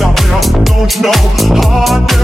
Don't you know? Hard